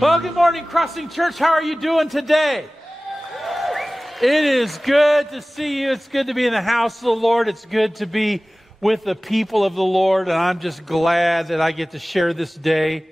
Well, good morning, Crossing Church. How are you doing today? It is good to see you. It's good to be in the house of the Lord. It's good to be with the people of the Lord. And I'm just glad that I get to share this day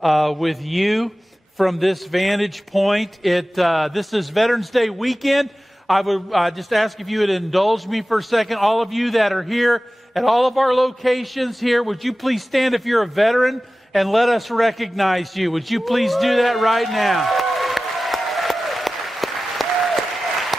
uh, with you from this vantage point. It, uh, this is Veterans Day weekend. I would uh, just ask if you would indulge me for a second. All of you that are here at all of our locations here, would you please stand if you're a veteran? And let us recognize you. Would you please do that right now?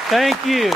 Thank you.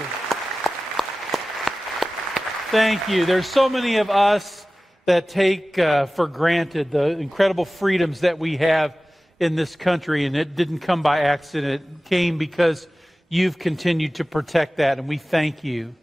Thank you. There's so many of us that take uh, for granted the incredible freedoms that we have in this country, and it didn't come by accident. It came because you've continued to protect that, and we thank you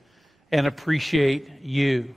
and appreciate you.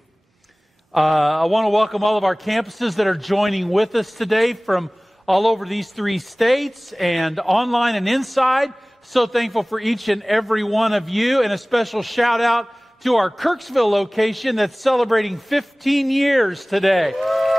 Uh, I want to welcome all of our campuses that are joining with us today from all over these three states and online and inside. So thankful for each and every one of you, and a special shout out to our Kirksville location that's celebrating 15 years today.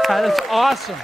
That's awesome.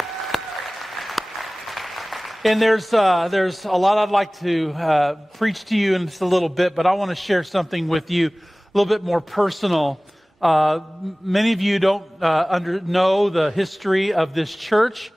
And there's, uh, there's a lot I'd like to uh, preach to you in just a little bit, but I want to share something with you a little bit more personal uh, many of you don't uh, under, know the history of this church,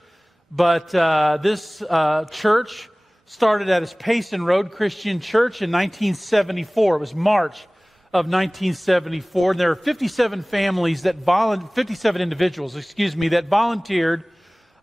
but uh, this uh, church started at its Payson Road Christian Church in 1974. It was March of 1974. And there are 57 families that volu- 57 individuals, excuse me, that volunteered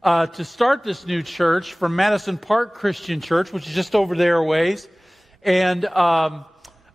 uh, to start this new church from Madison Park Christian Church, which is just over there a ways. And um,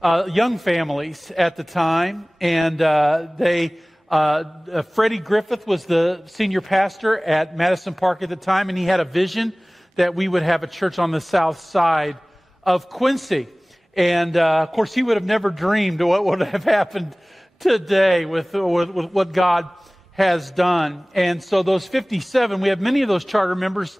uh, young families at the time, and uh, they. Uh, uh, Freddie Griffith was the senior pastor at Madison Park at the time, and he had a vision that we would have a church on the south side of Quincy. And uh, of course, he would have never dreamed what would have happened today with, with, with what God has done. And so, those 57, we have many of those charter members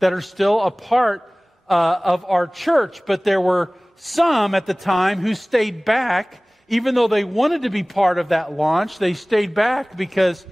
that are still a part uh, of our church, but there were some at the time who stayed back, even though they wanted to be part of that launch, they stayed back because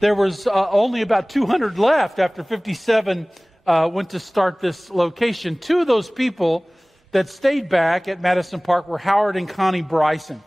there was uh, only about 200 left after 57 uh, went to start this location. Two of those people that stayed back at Madison Park were Howard and Connie Bryson.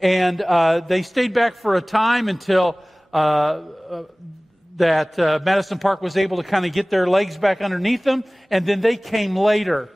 And uh, they stayed back for a time until uh, uh, that uh, Madison Park was able to kind of get their legs back underneath them, and then they came later.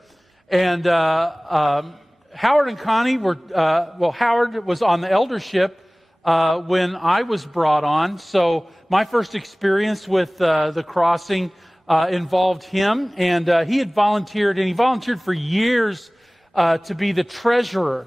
And uh, um, Howard and Connie were, uh, well, Howard was on the eldership uh, when I was brought on. So my first experience with uh, the crossing uh, involved him. And uh, he had volunteered, and he volunteered for years to be the treasurer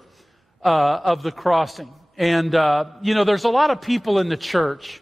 of the crossing. And, you know, there's a lot of people in the church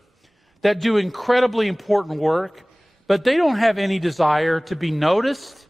that do incredibly important work, but they don't have any desire to be noticed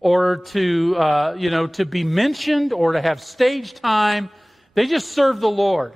or to, uh, you know, to be mentioned or to have stage time. They just serve the Lord.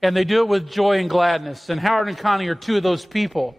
And they do it with joy and gladness. And Howard and Connie are two of those people.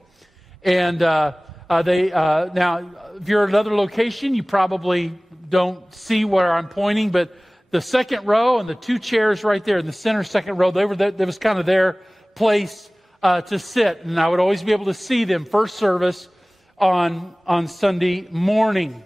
And uh, uh, they, uh, now, if you're at another location, you probably don't see where I'm pointing, but the second row and the two chairs right there in the center second row, they were that was kind of their place uh, to sit. And I would always be able to see them first service on, on Sunday morning.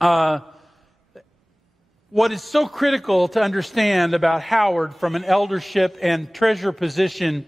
Uh, what is so critical to understand about Howard from an eldership and treasurer position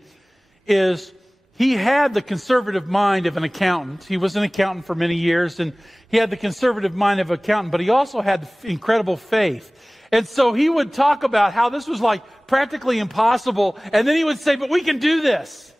is he had the conservative mind of an accountant. He was an accountant for many years, and he had the conservative mind of an accountant, but he also had incredible faith. And so he would talk about how this was like practically impossible, and then he would say, But we can do this.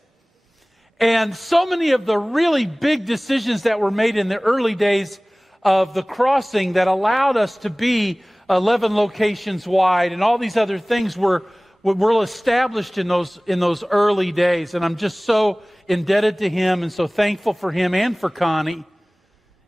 And so many of the really big decisions that were made in the early days of the crossing that allowed us to be 11 locations wide and all these other things were, were established in those, in those early days. And I'm just so indebted to him and so thankful for him and for Connie.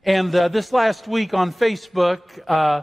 And uh, this last week on Facebook, uh,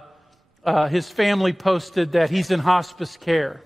uh, his family posted that he's in hospice care.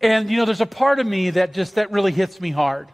And, you know, there's a part of me that just, that really hits me hard.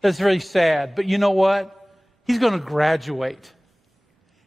That's very sad. But you know what? He's going to graduate.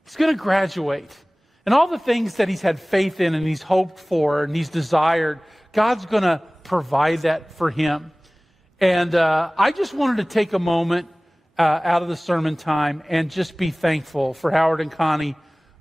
He's going to graduate. And all the things that he's had faith in and he's hoped for and he's desired, God's going to provide that for him. And uh, I just wanted to take a moment uh, out of the sermon time and just be thankful for Howard and Connie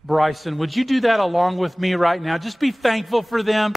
Bryson. Would you do that along with me right now? Just be thankful for them.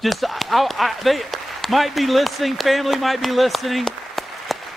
Just, I, I, they might be listening, family might be listening.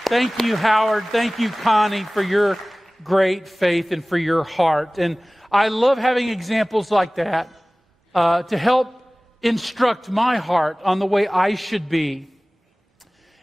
Thank you, Howard. Thank you, Connie, for your great faith and for your heart. And I love having examples like that uh, to help instruct my heart on the way I should be.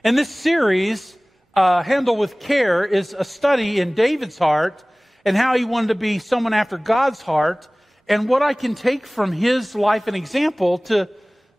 And this series, uh, Handle with Care, is a study in David's heart and how he wanted to be someone after God's heart and what I can take from his life and example to,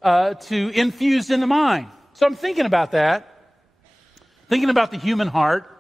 uh, to infuse into mine. So I'm thinking about that, thinking about the human heart,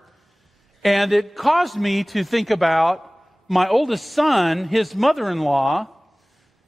and it caused me to think about my oldest son, his mother in law,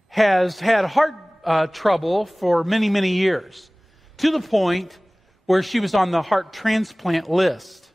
has had heart uh, trouble for many, many years, to the point where she was on the heart transplant list.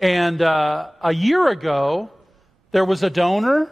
And uh, a year ago, there was a donor,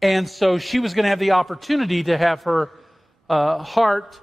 and so she was going to have the opportunity to have her uh, heart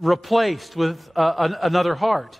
replaced with uh, an, another heart,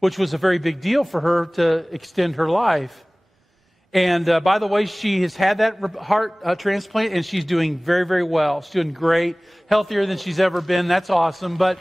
which was a very big deal for her to extend her life. And uh, by the way, she has had that heart uh, transplant and she's doing very, very well. She's doing great, healthier than she's ever been. That's awesome. But,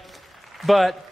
but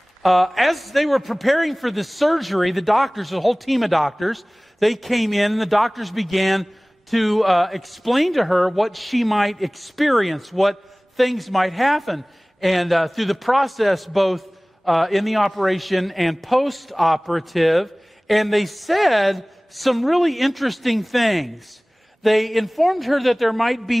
uh, as they were preparing for the surgery, the doctors, the whole team of doctors, they came in and the doctors began to uh, explain to her what she might experience, what things might happen. And uh, through the process, both uh, in the operation and post operative, and they said, some really interesting things. They informed her that there might be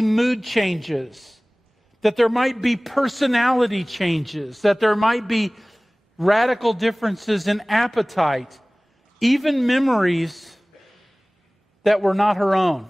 mood changes, that there might be personality changes, that there might be radical differences in appetite, even memories that were not her own.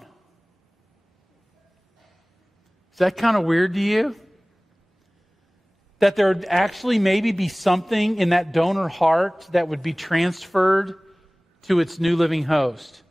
Is that kind of weird to you? That there would actually maybe be something in that donor heart that would be transferred to its new living host.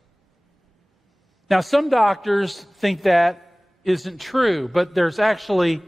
Now, some doctors think that isn't true, but there's actually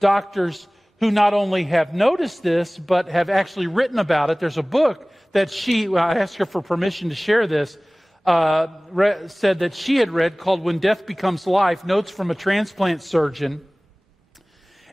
doctors who not only have noticed this, but have actually written about it. There's a book that she, well, I asked her for permission to share this, uh, re- said that she had read called When Death Becomes Life Notes from a Transplant Surgeon.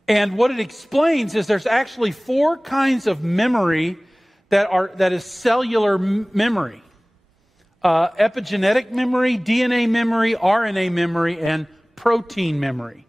And what it explains is there's actually four kinds of memory that, are, that is cellular m- memory uh, epigenetic memory, DNA memory, RNA memory, and protein memory.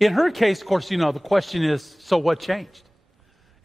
In her case, of course, you know, the question is so what changed?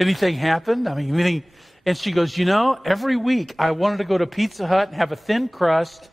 Anything happened? I mean, anything. And she goes, You know, every week I wanted to go to Pizza Hut and have a thin crust,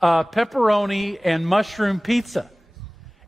uh, pepperoni, and mushroom pizza.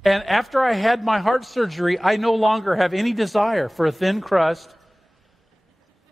And after I had my heart surgery, I no longer have any desire for a thin crust,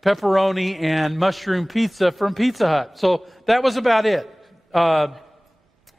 pepperoni and mushroom pizza from Pizza Hut. So that was about it uh,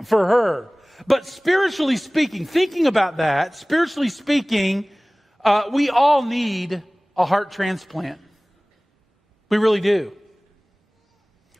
for her. But spiritually speaking, thinking about that, spiritually speaking, uh, we all need a heart transplant. We really do.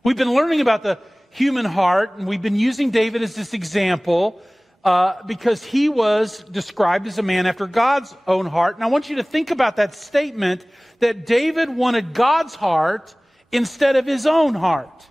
We've been learning about the human heart, and we've been using David as this example uh, because he was described as a man after God's own heart. And I want you to think about that statement that David wanted God's heart instead of his own heart.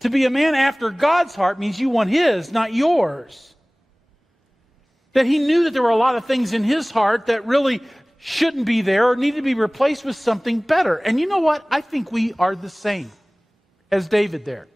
To be a man after God's heart means you want his, not yours. That he knew that there were a lot of things in his heart that really shouldn't be there or need to be replaced with something better. And you know what? I think we are the same as David there.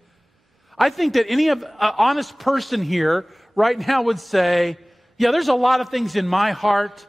I think that any of, uh, honest person here right now would say, yeah, there's a lot of things in my heart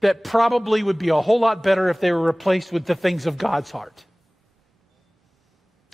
that probably would be a whole lot better if they were replaced with the things of God's heart.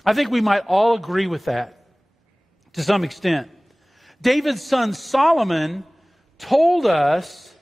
I think we might all agree with that to some extent. David's son Solomon told us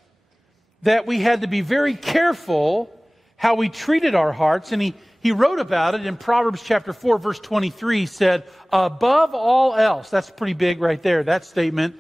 that we had to be very careful how we treated our hearts, and he, he wrote about it in Proverbs chapter 4, verse 23, He said, Above all else, that's pretty big right there, that statement,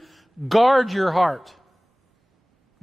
guard your heart.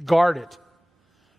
Guard it.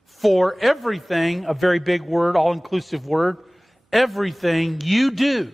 For everything, a very big word, all inclusive word, everything you do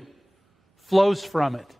flows from it.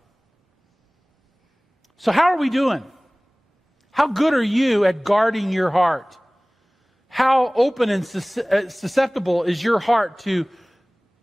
So, how are we doing? How good are you at guarding your heart? How open and uh, susceptible is your heart to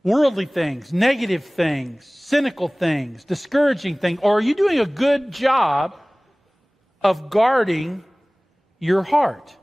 worldly things, negative things, cynical things, discouraging things? Or are you doing a good job of guarding your heart?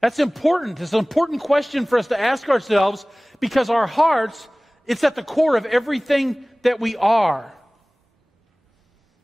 That's important. It's an important question for us to ask ourselves because our hearts, it's at the core of everything that we are.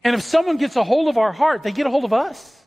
And if someone gets a hold of our heart, they get a hold of us.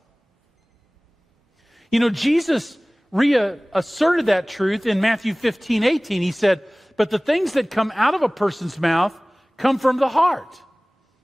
You know, Jesus reasserted that truth in Matthew 15, 18. He said, But the things that come out of a person's mouth come from the heart,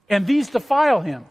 and these defile him.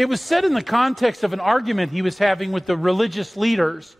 It was said in the context of an argument he was having with the religious leaders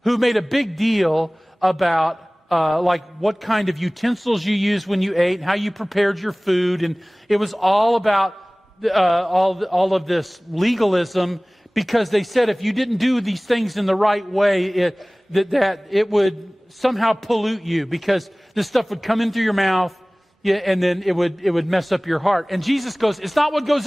who made a big deal about uh, like what kind of utensils you used when you ate, how you prepared your food, and it was all about uh, all, all of this legalism because they said if you didn't do these things in the right way, it, that, that it would somehow pollute you because this stuff would come in through your mouth yeah, and then it would, it would mess up your heart. And Jesus goes, It's not what goes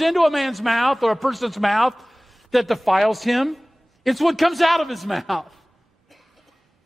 into a man's mouth or a person's mouth that defiles him, it's what comes out of his mouth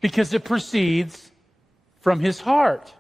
because it proceeds from his heart.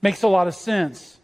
Makes a lot of sense.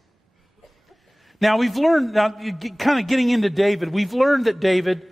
Now, we've learned, now, kind of getting into David, we've learned that David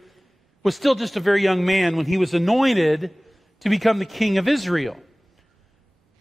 was still just a very young man when he was anointed to become the king of Israel.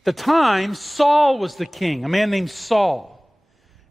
The time, Saul was the king, a man named Saul.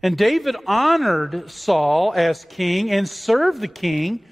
And David honored Saul as king and served the king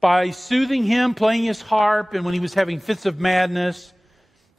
by soothing him, playing his harp, and when he was having fits of madness,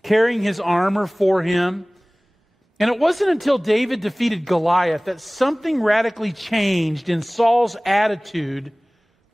carrying his armor for him. And it wasn't until David defeated Goliath that something radically changed in Saul's attitude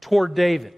toward David.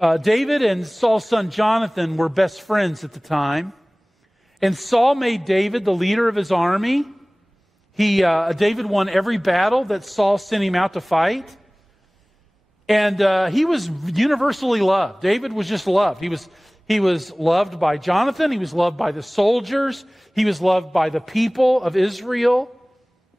Uh, David and Saul's son Jonathan were best friends at the time. And Saul made David the leader of his army. He, uh, David won every battle that Saul sent him out to fight. And uh, he was universally loved. David was just loved. He was, he was loved by Jonathan. He was loved by the soldiers. He was loved by the people of Israel.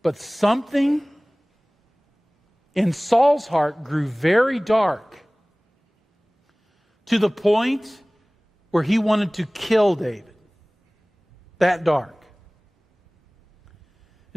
But something in Saul's heart grew very dark to the point where he wanted to kill David. That dark.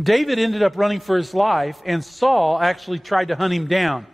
David ended up running for his life, and Saul actually tried to hunt him down.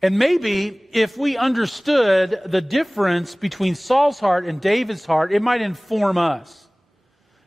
And maybe if we understood the difference between Saul's heart and David's heart, it might inform us.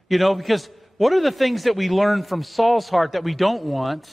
You know, because what are the things that we learn from Saul's heart that we don't want?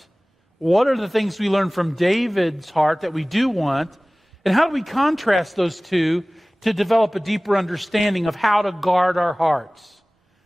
What are the things we learn from David's heart that we do want? And how do we contrast those two to develop a deeper understanding of how to guard our hearts?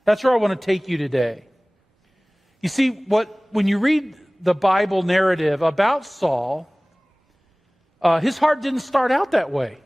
That's where I want to take you today. You see, what, when you read the Bible narrative about Saul, uh, his heart didn't start out that way.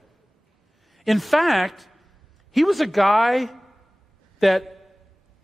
In fact, he was a guy that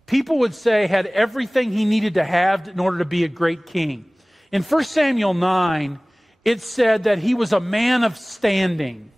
people would say had everything he needed to have in order to be a great king. In 1 Samuel 9, it said that he was a man of standing.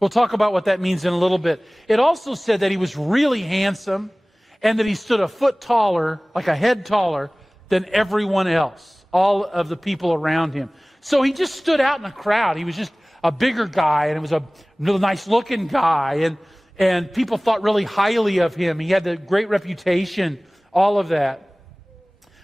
We'll talk about what that means in a little bit. It also said that he was really handsome and that he stood a foot taller, like a head taller, than everyone else, all of the people around him. So he just stood out in a crowd. He was just a bigger guy and it was a nice looking guy and, and people thought really highly of him. He had a great reputation, all of that.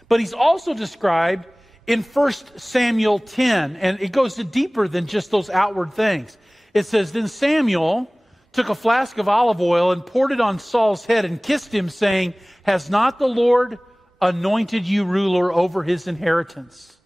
But he's also described in 1 Samuel 10, and it goes deeper than just those outward things. It says, Then Samuel took a flask of olive oil and poured it on Saul's head and kissed him, saying, Has not the Lord anointed you ruler over his inheritance?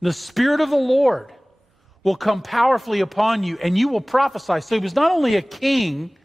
The Spirit of the Lord will come powerfully upon you, and you will prophesy. So he was not only a king,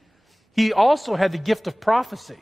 he also had the gift of prophecy.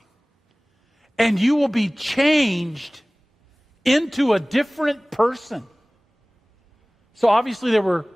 And you will be changed into a different person. So obviously, there were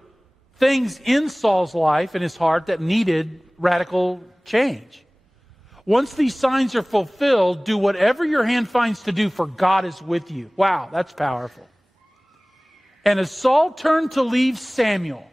things in Saul's life and his heart that needed radical change. Once these signs are fulfilled, do whatever your hand finds to do, for God is with you. Wow, that's powerful. And as Saul turned to leave Samuel,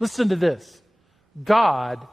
listen to this God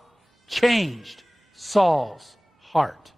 changed Saul's heart.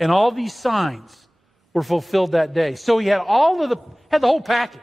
And all these signs were fulfilled that day. So he had all of the had the whole package.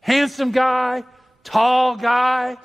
Handsome guy, tall guy,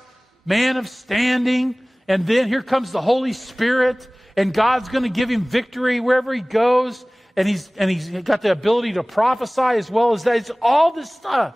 man of standing, and then here comes the Holy Spirit and God's going to give him victory wherever he goes and he's and he's got the ability to prophesy as well as that. It's all this stuff.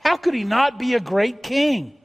How could he not be a great king?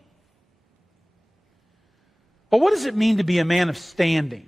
But what does it mean to be a man of standing?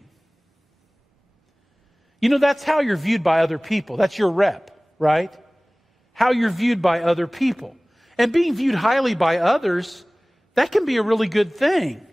You know, that's how you're viewed by other people. That's your rep, right? How you're viewed by other people. And being viewed highly by others, that can be a really good thing.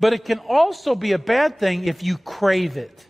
But it can also be a bad thing if you crave it.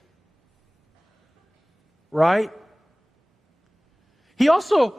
Right? He also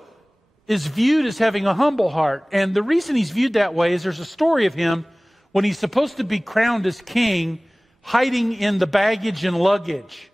is viewed as having a humble heart. And the reason he's viewed that way is there's a story of him when he's supposed to be crowned as king, hiding in the baggage and luggage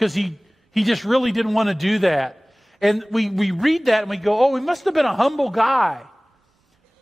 because he, he just really didn't want to do that. And we, we read that and we go, oh, he must have been a humble guy.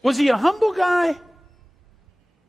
Was he a humble guy?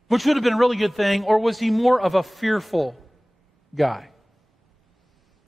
Which would have been a really good thing, or was he more of a fearful guy?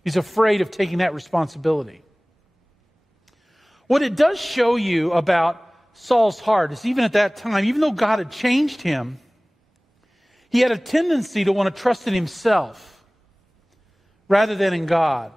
He's afraid of taking that responsibility. What it does show you about Saul's heart is even at that time, even though God had changed him, he had a tendency to want to trust in himself rather than in God.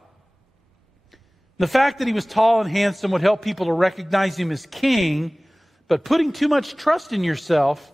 The fact that he was tall and handsome would help people to recognize him as king, but putting too much trust in yourself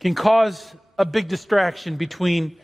can cause a big distraction between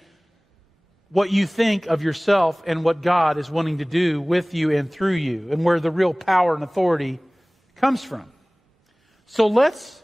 what you think of yourself and what God is wanting to do with you and through you, and where the real power and authority comes from. So let's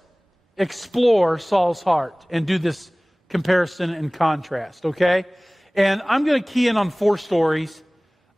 explore Saul's heart and do this comparison and contrast, okay? And I'm going to key in on four stories,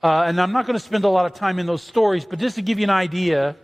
uh, and I'm not going to spend a lot of time in those stories, but just to give you an idea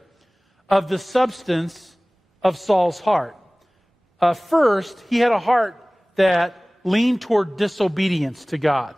of the substance of Saul's heart. Uh, first, he had a heart that leaned toward disobedience to God,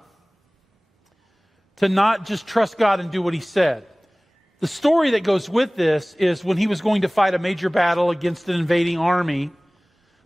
to not just trust God and do what he said. The story that goes with this is when he was going to fight a major battle against an invading army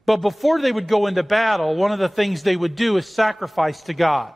but before they would go into battle, one of the things they would do is sacrifice to God.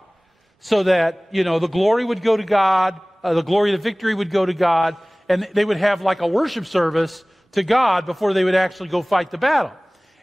So that, you know, the glory would go to God, uh, the glory of the victory would go to God, and they would have like a worship service to God before they would actually go fight the battle.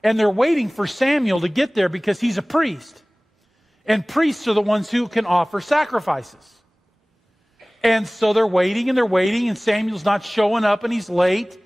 And they're waiting for Samuel to get there because he's a priest. And priests are the ones who can offer sacrifices. And so they're waiting and they're waiting, and Samuel's not showing up and he's late.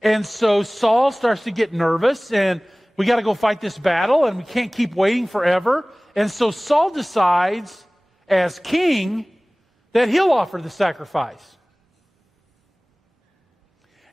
And so Saul starts to get nervous and we got to go fight this battle and we can't keep waiting forever. And so Saul decides, as king, that he'll offer the sacrifice.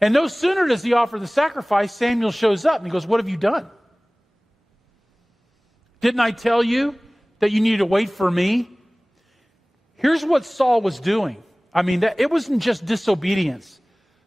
And no sooner does he offer the sacrifice, Samuel shows up and he goes, What have you done? Didn't I tell you that you needed to wait for me? Here's what Saul was doing. I mean, that, it wasn't just disobedience.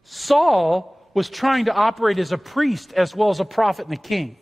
Saul was trying to operate as a priest as well as a prophet and a king.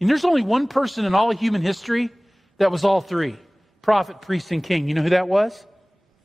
And there's only one person in all of human history that was all three prophet, priest, and king. You know who that was?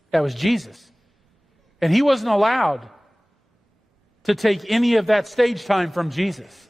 That was Jesus. And he wasn't allowed to take any of that stage time from Jesus.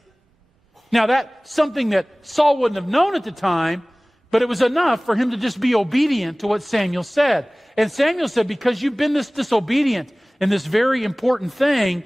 Now, that's something that Saul wouldn't have known at the time, but it was enough for him to just be obedient to what Samuel said. And Samuel said, Because you've been this disobedient in this very important thing,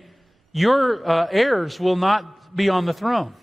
your uh, heirs will not be on the throne.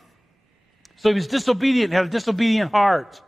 So he was disobedient, had a disobedient heart.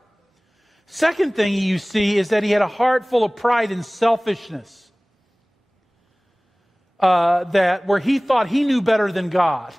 Second thing you see is that he had a heart full of pride and selfishness. Uh, that where he thought he knew better than God,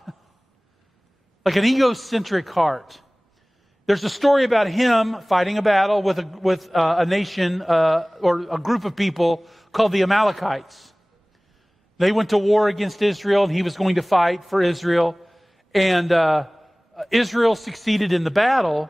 like an egocentric heart. There's a story about him fighting a battle with a, with uh, a nation uh, or a group of people called the Amalekites. They went to war against Israel, and he was going to fight for Israel. And uh, Israel succeeded in the battle,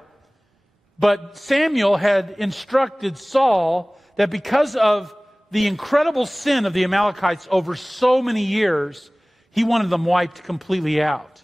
but Samuel had instructed Saul that because of the incredible sin of the Amalekites over so many years, he wanted them wiped completely out.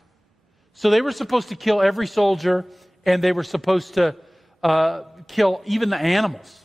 So they were supposed to kill every soldier, and they were supposed to uh, kill even the animals.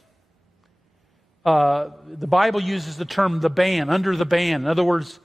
Uh, the Bible uses the term the ban, under the ban. In other words,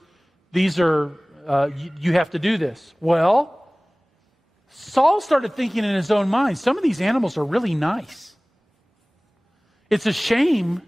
these are, uh, you, you have to do this. Well, Saul started thinking in his own mind some of these animals are really nice. It's a shame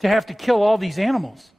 to have to kill all these animals.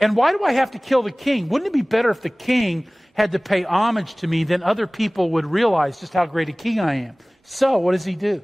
And why do I have to kill the king? Wouldn't it be better if the king had to pay homage to me? Then other people would realize just how great a king I am. So, what does he do?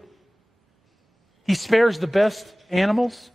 He spares the best animals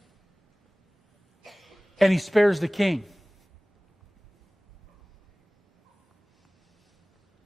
and he spares the king.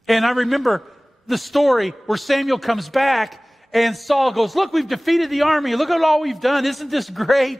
And I remember the story where Samuel comes back And Saul goes, Look, we've defeated the army. Look at all we've done. Isn't this great?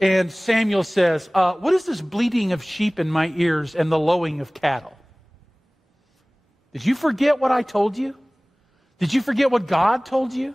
And Samuel says, uh, What is this bleating of sheep in my ears and the lowing of cattle? Did you forget what I told you? Did you forget what God told you?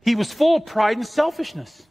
He was full of pride and selfishness.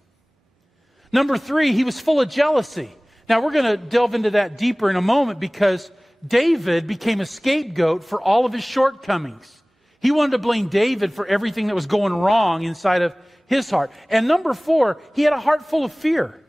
Number three, he was full of jealousy. Now, we're going to delve into that deeper in a moment because David became a scapegoat for all of his shortcomings. He wanted to blame David for everything that was going wrong inside of his heart. And number four, he had a heart full of fear.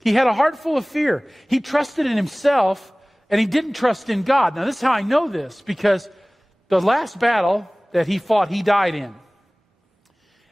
He had a heart full of fear. He trusted in himself and he didn't trust in God. Now, this is how I know this because the last battle that he fought, he died in.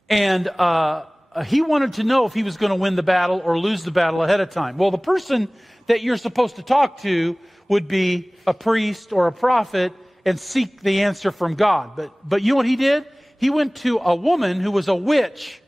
And uh, he wanted to know if he was going to win the battle or lose the battle ahead of time. Well, the person that you're supposed to talk to would be a priest or a prophet and seek the answer from God. But, but you know what he did? He went to a woman who was a witch,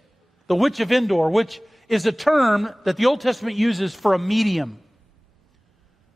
the witch of Endor, which is a term that the Old Testament uses for a medium.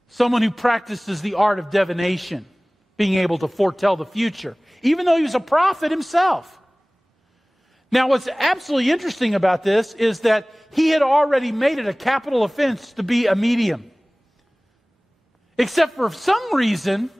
Someone who practices the art of divination, being able to foretell the future, even though he was a prophet himself. Now, what's absolutely interesting about this is that he had already made it a capital offense to be a medium. Except for some reason,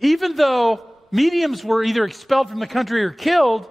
even though mediums were either expelled from the country or killed,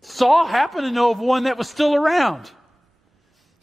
Saul happened to know of one that was still around.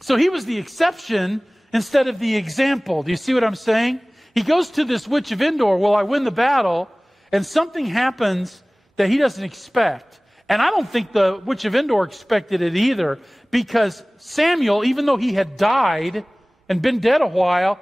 So he was the exception instead of the example. Do you see what I'm saying? He goes to this witch of Endor. Well, I win the battle, and something happens that he doesn't expect. And I don't think the witch of Endor expected it either, because Samuel, even though he had died and been dead a while,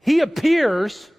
he appears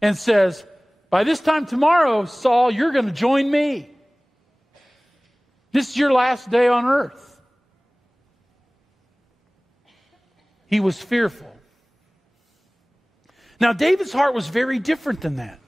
and says, By this time tomorrow, Saul, you're going to join me. This is your last day on earth. He was fearful. Now, David's heart was very different than that.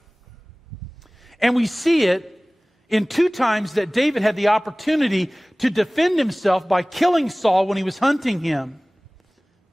And we see it in two times that David had the opportunity to defend himself by killing Saul when he was hunting him,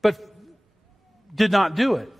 but did not do it.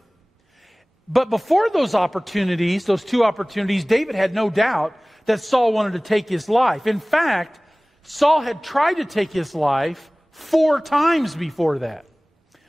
But before those opportunities, those two opportunities, David had no doubt that Saul wanted to take his life. In fact, Saul had tried to take his life four times before that.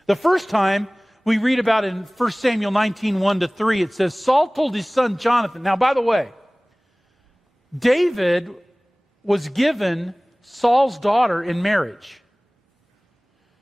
The first time we read about in 1 Samuel 19 1 to 3, it says, Saul told his son Jonathan. Now, by the way, David was given Saul's daughter in marriage.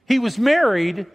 He was married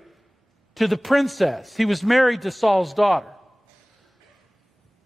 to the princess, he was married to Saul's daughter,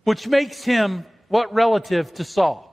which makes him what relative to Saul?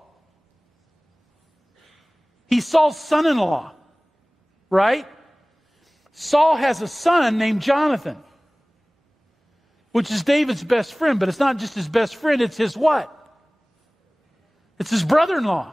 He's Saul's son in law, right? Saul has a son named Jonathan, which is David's best friend, but it's not just his best friend, it's his what? It's his brother in law,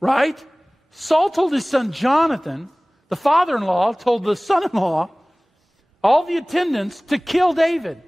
right? Saul told his son Jonathan, the father in law told the son in law, all the attendants to kill David.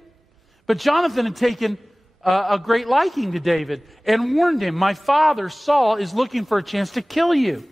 But Jonathan had taken uh, a great liking to David and warned him, My father, Saul, is looking for a chance to kill you.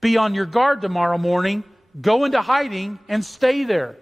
Be on your guard tomorrow morning, go into hiding, and stay there.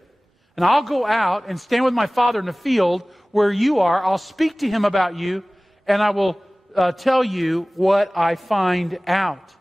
And I'll go out and stand with my father in the field where you are. I'll speak to him about you, and I will uh, tell you what I find out.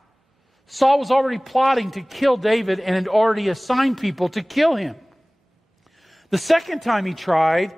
Saul was already plotting to kill David and had already assigned people to kill him. The second time he tried,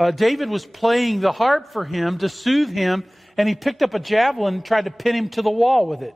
uh, David was playing the harp for him to soothe him, and he picked up a javelin and tried to pin him to the wall with it.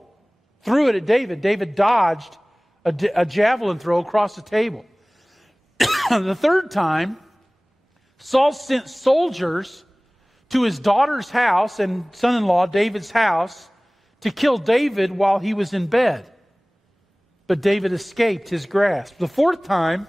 Threw it at David. David dodged a, a javelin throw across the table. the third time, Saul sent soldiers to his daughter's house and son in law, David's house, to kill David while he was in bed. But David escaped his grasp. The fourth time,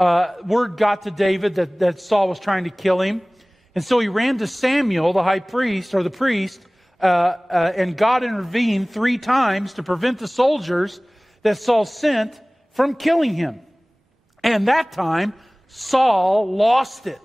uh, word got to David that, that Saul was trying to kill him. And so he ran to Samuel, the high priest, or the priest, uh, uh, and God intervened three times to prevent the soldiers that Saul sent from killing him. And that time, Saul lost it.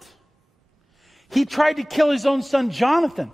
He tried to kill his own son Jonathan.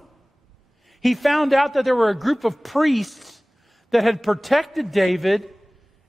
He found out that there were a group of priests that had protected David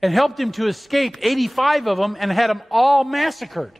and helped him to escape, 85 of them, and had them all massacred.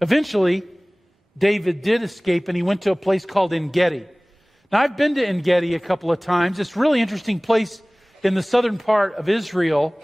Eventually, David did escape and he went to a place called Engedi. Now, I've been to Engedi a couple of times. It's a really interesting place in the southern part of Israel.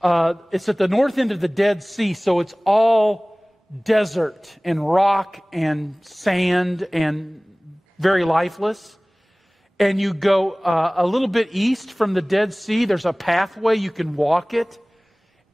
Uh, it's at the north end of the Dead Sea, so it's all desert and rock and sand and very lifeless. And you go uh, a little bit east from the Dead Sea, there's a pathway, you can walk it,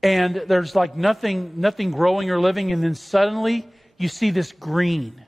and there's like nothing, nothing growing or living, and then suddenly you see this green.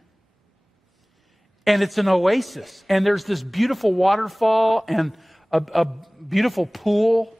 And it's an oasis, and there's this beautiful waterfall and a, a beautiful pool,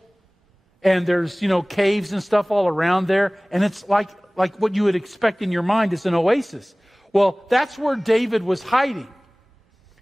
and there's, you know, caves and stuff all around there, and it's like, like what you would expect in your mind is an oasis. Well, that's where David was hiding.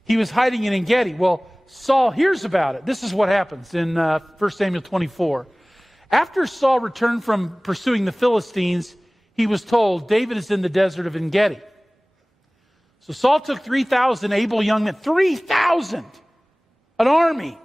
He was hiding in Engedi. Well, Saul hears about it. This is what happens in uh, 1 Samuel 24. After Saul returned from pursuing the Philistines, he was told, David is in the desert of Engedi. So Saul took 3,000 able young men, 3,000, an army,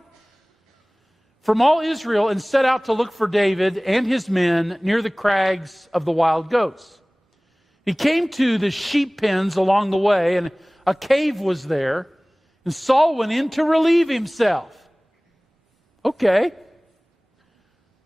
from all Israel and set out to look for David and his men near the crags of the wild goats. He came to the sheep pens along the way, and a cave was there. And Saul went in to relieve himself. Okay.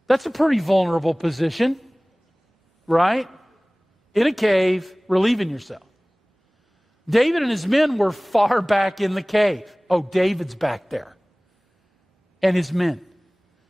That's a pretty vulnerable position, right? In a cave, relieving yourself. David and his men were far back in the cave. Oh, David's back there. And his men.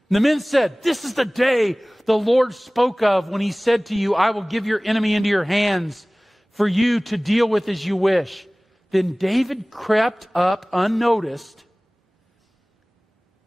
And the men said, This is the day the Lord spoke of when he said to you, I will give your enemy into your hands for you to deal with as you wish. Then David crept up unnoticed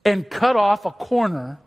and cut off a corner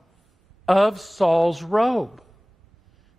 of Saul's robe.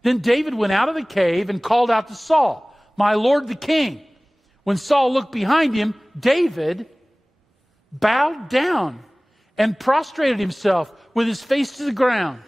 Then David went out of the cave and called out to Saul, My Lord the king. When Saul looked behind him, David bowed down and prostrated himself with his face to the ground.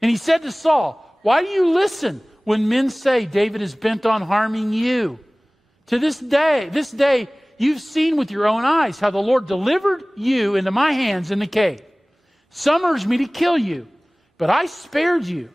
And he said to Saul, Why do you listen when men say David is bent on harming you? To this day, this day, you've seen with your own eyes how the Lord delivered you into my hands in the cave. Some urged me to kill you, but I spared you.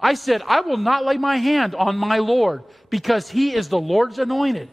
I said, I will not lay my hand on my Lord because he is the Lord's anointed.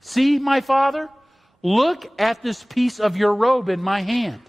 See, my father, look at this piece of your robe in my hand.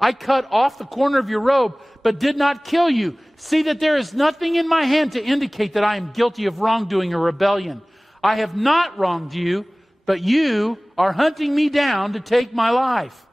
I cut off the corner of your robe, but did not kill you. See that there is nothing in my hand to indicate that I am guilty of wrongdoing or rebellion. I have not wronged you, but you are hunting me down to take my life.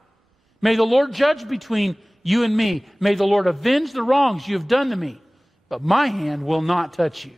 May the Lord judge between you and me. May the Lord avenge the wrongs you have done to me, but my hand will not touch you.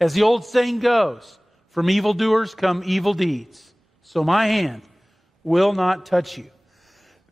As the old saying goes, from evildoers come evil deeds. So my hand will not touch you.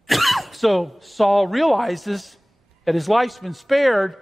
so Saul realizes that his life's been spared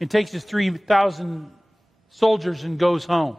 and takes his 3,000 soldiers and goes home.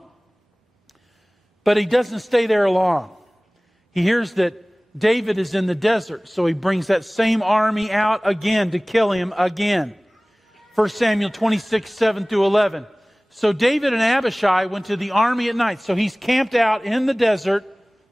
But he doesn't stay there long. He hears that David is in the desert, so he brings that same army out again to kill him again. 1 Samuel 26, 7 through 11. So David and Abishai went to the army at night. So he's camped out in the desert,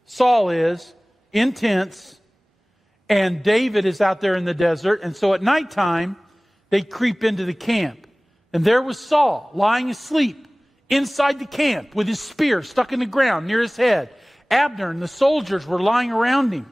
Saul is, in tents, and David is out there in the desert. And so at nighttime, they creep into the camp. And there was Saul lying asleep inside the camp with his spear stuck in the ground near his head. Abner and the soldiers were lying around him.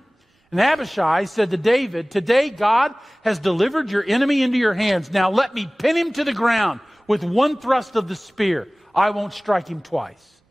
And Abishai said to David, Today God has delivered your enemy into your hands. Now let me pin him to the ground with one thrust of the spear. I won't strike him twice.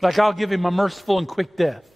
Like I'll give him a merciful and quick death.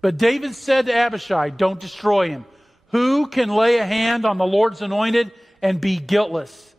But David said to Abishai, Don't destroy him. Who can lay a hand on the Lord's anointed and be guiltless?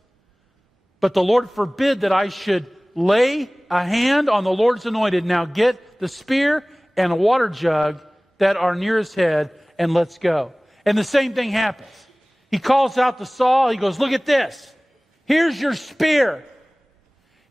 But the Lord forbid that I should lay a hand on the Lord's anointed. Now get the spear and a water jug that are near his head and let's go. And the same thing happens. He calls out to Saul. He goes, Look at this. Here's your spear.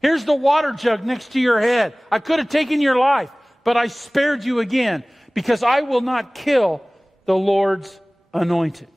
Here's the water jug next to your head. I could have taken your life, but I spared you again because I will not kill the Lord's anointed.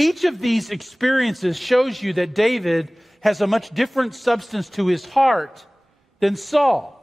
Each of these experiences shows you that David has a much different substance to his heart than Saul.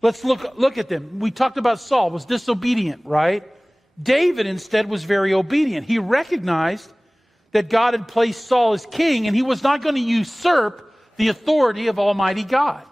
Let's look, look at them. We talked about Saul was disobedient, right? David instead was very obedient. He recognized that God had placed Saul as king and he was not going to usurp the authority of Almighty God.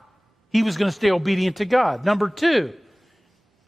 He was going to stay obedient to God. Number two,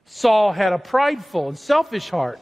Saul had a prideful and selfish heart,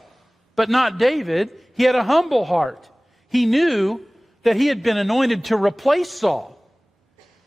but not David. He had a humble heart. He knew that he had been anointed to replace Saul.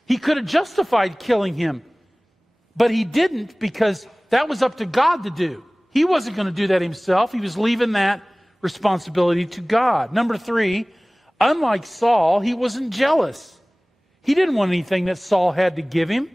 He could have justified killing him, but he didn't because that was up to God to do. He wasn't going to do that himself. He was leaving that responsibility to God. Number three, unlike Saul, he wasn't jealous. He didn't want anything that Saul had to give him.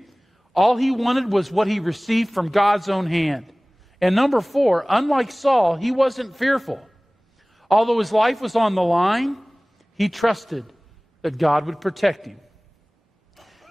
All he wanted was what he received from God's own hand. And number four, unlike Saul, he wasn't fearful. Although his life was on the line, he trusted that God would protect him.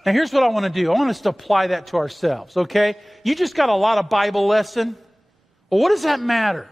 Now, here's what I want to do I want us to apply that to ourselves, okay? You just got a lot of Bible lesson. Well, what does that matter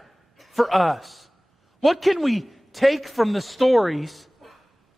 for us? What can we take from the stories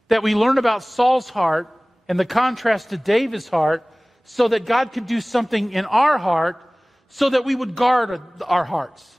that we learn about Saul's heart and the contrast to David's heart so that God could do something in our heart so that we would guard our hearts?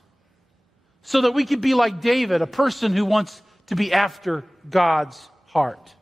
So that we could be like David, a person who wants to be after God's heart.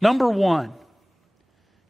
Number one,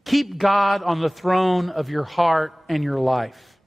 keep God on the throne of your heart and your life.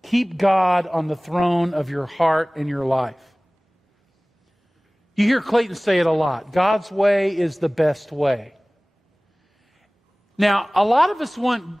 Keep God on the throne of your heart and your life. You hear Clayton say it a lot God's way is the best way. Now, a lot of us want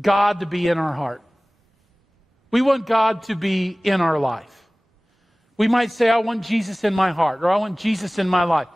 God to be in our heart. We want God to be in our life. We might say, I want Jesus in my heart, or I want Jesus in my life.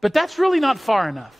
But that's really not far enough.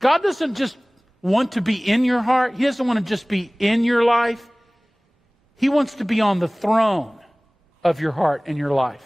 God doesn't just want to be in your heart, He doesn't want to just be in your life. He wants to be on the throne of your heart and your life.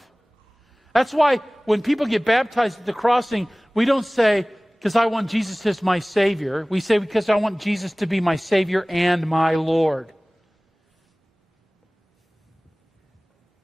That's why when people get baptized at the crossing, we don't say, because I want Jesus as my Savior. We say, because I want Jesus to be my Savior and my Lord.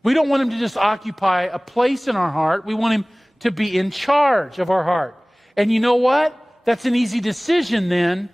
We don't want Him to just occupy a place in our heart. We want Him to be in charge of our heart. And you know what? That's an easy decision then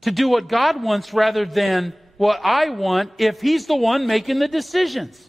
to do what God wants rather than what I want if he's the one making the decisions.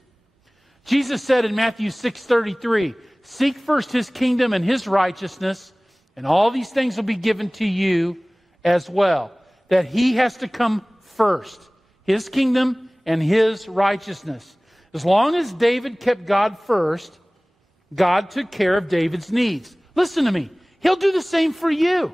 Jesus said in Matthew 6:33, "Seek first his kingdom and his righteousness, and all these things will be given to you as well." That he has to come first, his kingdom and his righteousness. As long as David kept God first, God took care of David's needs. Listen to me. He'll do the same for you.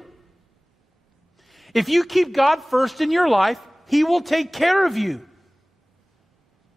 If you keep God first in your life, he will take care of you,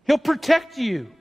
He'll protect you.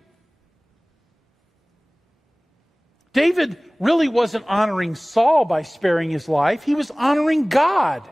David really wasn't honoring Saul by sparing his life, he was honoring God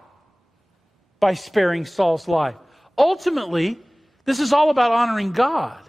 by sparing Saul's life. Ultimately, this is all about honoring God.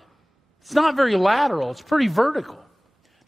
It's not very lateral, it's pretty vertical.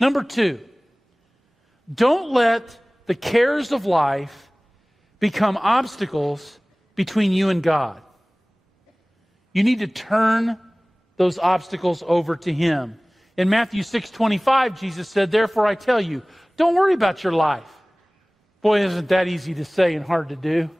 Number two, don't let the cares of life become obstacles between you and God. You need to turn those obstacles over to Him. In Matthew 6 25, Jesus said, Therefore I tell you, don't worry about your life. Boy, isn't that easy to say and hard to do?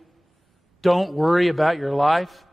Don't worry about your life.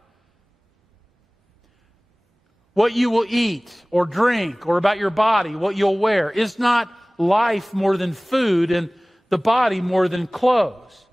What you will eat or drink, or about your body, what you'll wear, is not life more than food and the body more than clothes.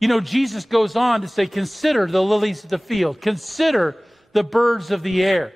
You know, Jesus goes on to say, Consider the lilies of the field, consider the birds of the air.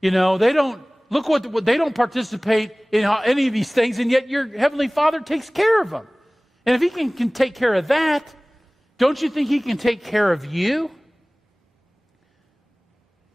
You know, they don't look what they don't participate in any of these things, and yet your heavenly Father takes care of them. And if He can, can take care of that, don't you think He can take care of you?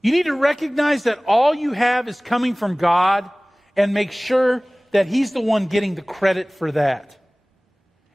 You need to recognize that all you have is coming from God and make sure that He's the one getting the credit for that.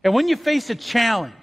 And when you face a challenge,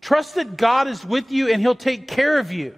trust that God is with you and He'll take care of you.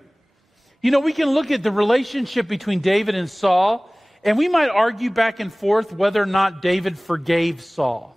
You know, we can look at the relationship between David and Saul, and we might argue back and forth whether or not David forgave Saul.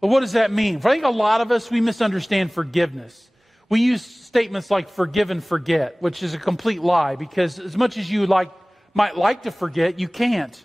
But what does that mean? I think a lot of us, we misunderstand forgiveness. We use statements like forgive and forget, which is a complete lie because as much as you like, might like to forget, you can't,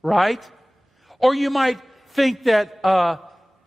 right? Or you might think that uh,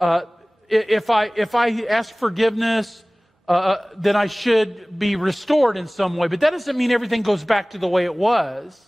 uh, if, I, if I ask forgiveness, uh, uh, then I should be restored in some way. But that doesn't mean everything goes back to the way it was.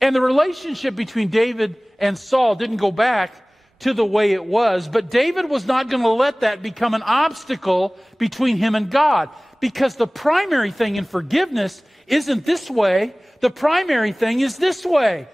And the relationship between David and Saul didn't go back to the way it was. But David was not going to let that become an obstacle between him and God because the primary thing in forgiveness isn't this way. The primary thing is this way.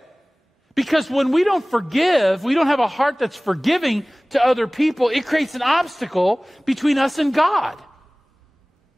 Because when we don't forgive, we don't have a heart that's forgiving to other people, it creates an obstacle between us and God.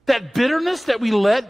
That bitterness that we let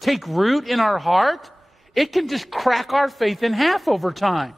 take root in our heart, it can just crack our faith in half over time.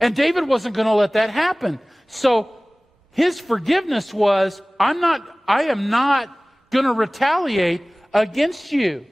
And David wasn't going to let that happen. So his forgiveness was, I'm not, I am not going to retaliate against you.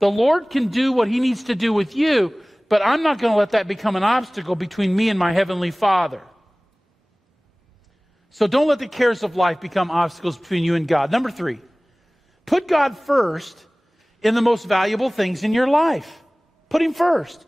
The Lord can do what he needs to do with you, but I'm not going to let that become an obstacle between me and my heavenly Father. So don't let the cares of life become obstacles between you and God. Number three, put God first in the most valuable things in your life. Put him first.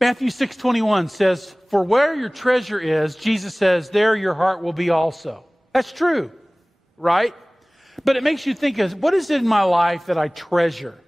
Matthew 6:21 says, "For where your treasure is, Jesus says, there your heart will be also." That's true, right? But it makes you think of what is it in my life that I treasure?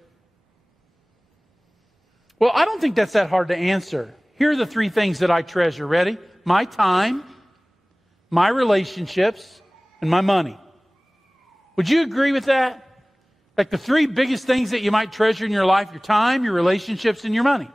Well, I don't think that's that hard to answer. Here are the three things that I treasure. Ready? My time, my relationships, and my money. Would you agree with that? Like the three biggest things that you might treasure in your life your time, your relationships, and your money.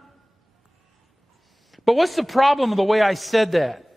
But what's the problem with the way I said that?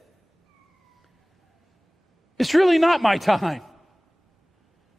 It's really not my time.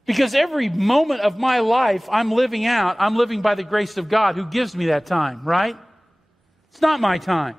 Because every moment of my life I'm living out, I'm living by the grace of God who gives me that time, right? It's not my time.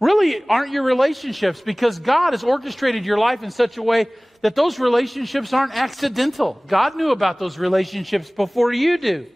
Really aren't your relationships because God has orchestrated your life in such a way that those relationships aren't accidental. God knew about those relationships before you do.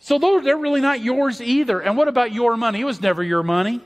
So they're really not yours either. And what about your money? It was never your money.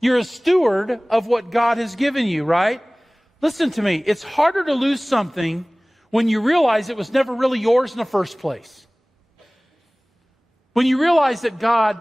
You're a steward of what God has given you, right? Listen to me. It's harder to lose something when you realize it was never really yours in the first place. When you realize that God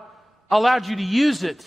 allowed you to use it,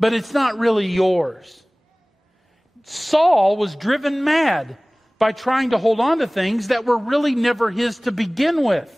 but it's not really yours. Saul was driven mad by trying to hold on to things that were really never his to begin with.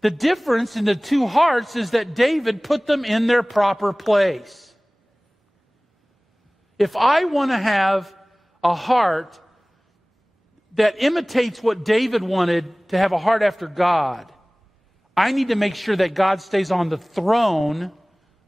The difference in the two hearts is that David put them in their proper place. If I want to have a heart that imitates what David wanted to have a heart after God, I need to make sure that God stays on the throne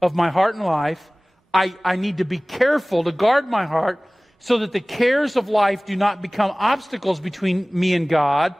of my heart and life. I, I need to be careful to guard my heart so that the cares of life do not become obstacles between me and God.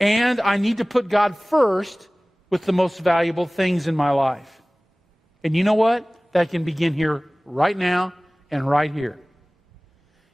And I need to put God first with the most valuable things in my life. And you know what? That can begin here right now and right here.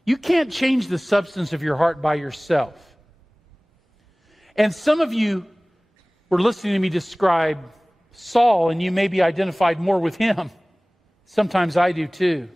You can't change the substance of your heart by yourself. And some of you were listening to me describe Saul, and you may be identified more with him. Sometimes I do too.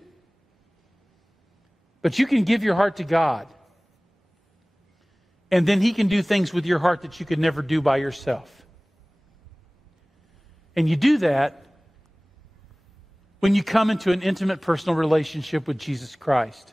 But you can give your heart to God. And then He can do things with your heart that you could never do by yourself. And you do that when you come into an intimate personal relationship with Jesus Christ.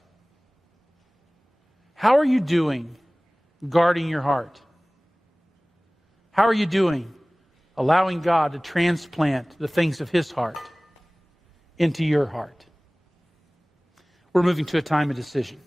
How are you doing guarding your heart? How are you doing allowing God to transplant the things of His heart into your heart? We're moving to a time of decision.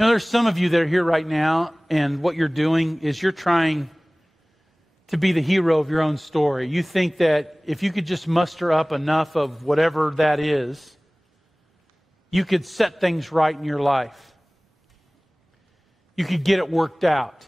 You know, there's some of you that are here right now, and what you're doing is you're trying to be the hero of your own story. You think that if you could just muster up enough of whatever that is, you could set things right in your life. You could get it worked out.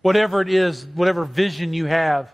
Whatever it is, whatever vision you have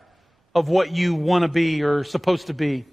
of what you want to be or supposed to be.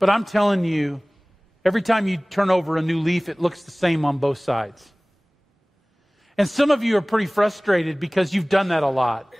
But I'm telling you, Every time you turn over a new leaf, it looks the same on both sides. And some of you are pretty frustrated because you've done that a lot.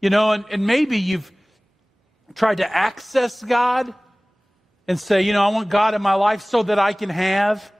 You know, and, and maybe you've tried to access God and say, you know, I want God in my life so that I can have.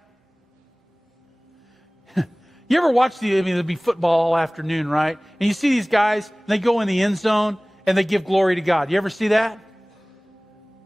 you ever watch the, I mean, there'll be football all afternoon, right? And you see these guys, they go in the end zone and they give glory to God. You ever see that?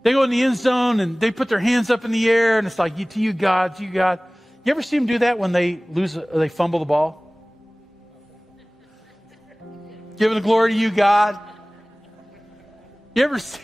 They go in the end zone and they put their hands up in the air, and it's like, "You to you, God, to you, God. You ever see them do that when they lose, uh, they fumble the ball? Giving the glory to you, God. You ever see,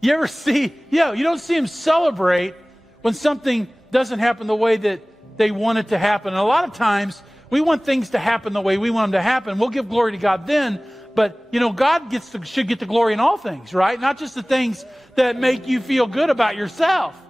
you ever see, yeah, you don't see them celebrate when something doesn't happen the way that they want it to happen. And a lot of times, we want things to happen the way we want them to happen. We'll give glory to God then, but you know, God gets should get the glory in all things, right? Not just the things that make you feel good about yourself.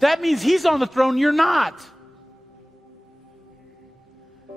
That means He's on the throne, you're not.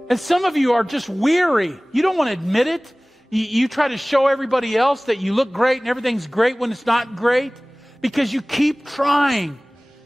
And some of you are just weary. You don't want to admit it. You, you, try to show everybody else that you look great and everything's great when it's not great because you keep trying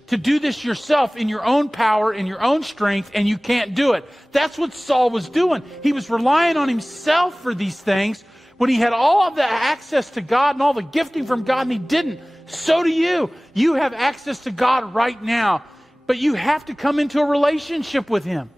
to do this yourself in your own power, in your own strength, and you can't do it. That's what Saul was doing. He was relying on himself for these things when he had all of the access to God and all the gifting from God, and he didn't. So do you. You have access to God right now, but you have to come into a relationship with Him.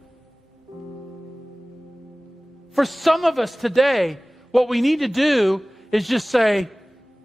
For some of us today, what we need to do is just say,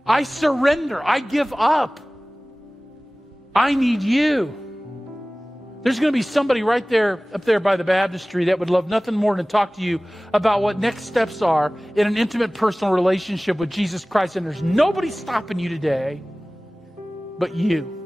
I surrender, I give up. I need you. There's going to be somebody right there up there by the baptistry that would love nothing more than to talk to you about what next steps are in an intimate personal relationship with Jesus Christ. And there's nobody stopping you today but you.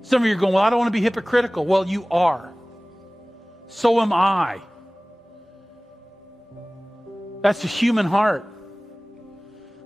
Some of you are going, Well, I don't want to be hypocritical. Well, you are. So am I. That's a human heart.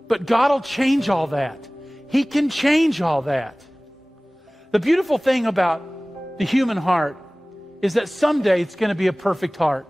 But God will change all that. He can change all that. The beautiful thing about the human heart is that someday it's going to be a perfect heart.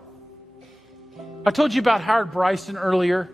I told you about Howard Bryson earlier,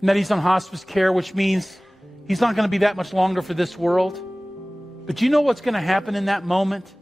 and that he's on hospice care, which means he's not going to be that much longer for this world. But you know what's going to happen in that moment?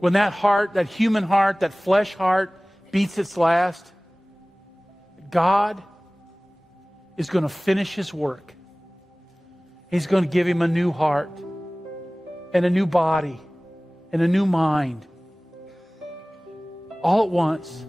When that heart, that human heart, that flesh heart beats its last, God is going to finish his work. He's going to give him a new heart and a new body and a new mind all at once.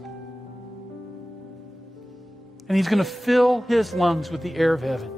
And he's going to fill his lungs with the air of heaven.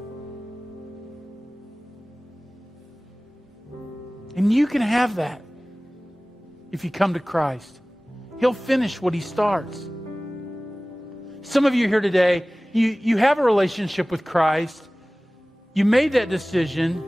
And you can have that if you come to Christ. He'll finish what he starts. Some of you here today, you, you have a relationship with Christ you made that decision,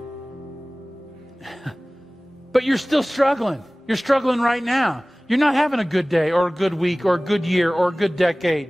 but you're still struggling. You're struggling right now. You're not having a good day or a good week or a good year or a good decade.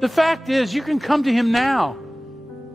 The fact is, you can come to Him now.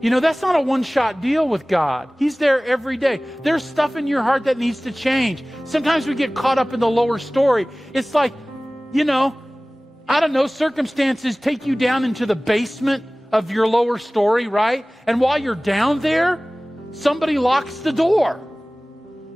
You know, that's not a one shot deal with God. He's there every day. There's stuff in your heart that needs to change. Sometimes we get caught up in the lower story. It's like, you know, I don't know, circumstances take you down into the basement of your lower story, right? And while you're down there, somebody locks the door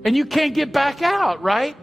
and you can't get back out, right?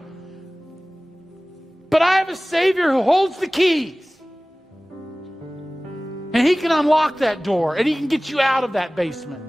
But I have a Savior who holds the keys. And He can unlock that door and He can get you out of that basement.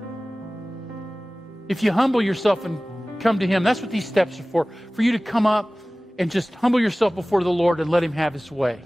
If you humble yourself and come to Him, that's what these steps are for. For you to come up and just humble yourself before the Lord and let Him have His way.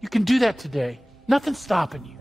You can do that today. Nothing's stopping you.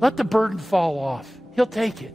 Let the burden fall off. He'll take it.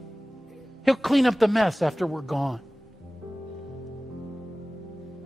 He'll clean up the mess after we're gone.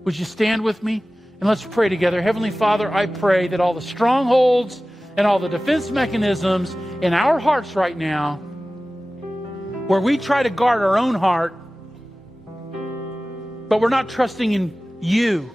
Would you stand with me? And let's pray together. Heavenly Father, I pray that all the strongholds and all the defense mechanisms in our hearts right now, where we try to guard our own heart, but we're not trusting in you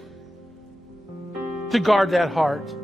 to guard that heart.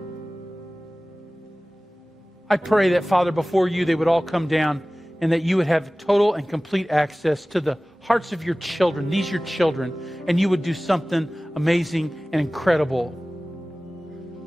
I pray that, Father, before you, they would all come down and that you would have total and complete access to the hearts of your children, these your children, and you would do something amazing and incredible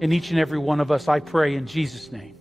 in each and every one of us. I pray in Jesus' name.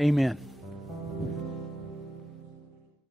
Amen.